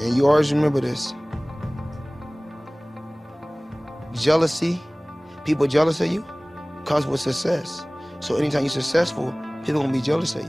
And you always remember this jealousy, people jealous of you, comes with success. So anytime you're successful, people gonna be jealous of you.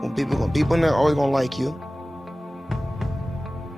When people gonna, people not always gonna like you.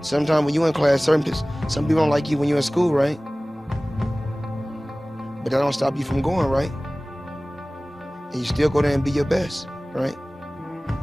Sometimes when you in class, certain some people don't like you when you're in school, right? But that don't stop you from going, right? And you still go there and be your best, right?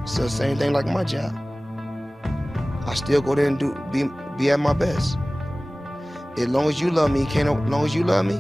So same thing like my job. I still go there and do be be at my best. As long as you love me, can't as long as you love me,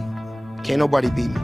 can't nobody beat me.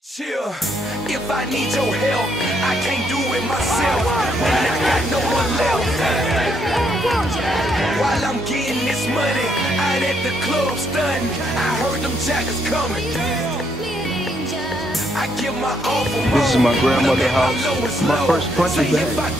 Chill. If I need your help, I can't do it myself. And I got no one left. While I'm getting this money, out at the club stunning. I heard them jackers coming. I give my all for This is my grandmother's house. My first punching bag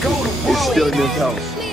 is still in this house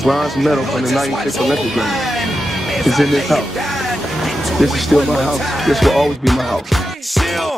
bronze medal from the 96 Olympic Games. is in this house. This is still my house. This will always be my house.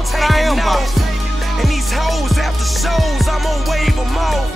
no taking off, And these hoes after shows, I'm on wave them off.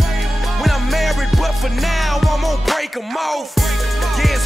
When I'm married, but for now, I'm on break them off. Yeah,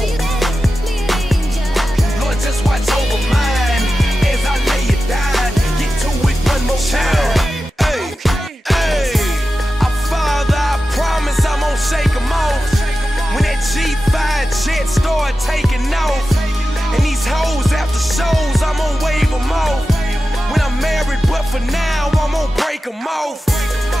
break them off.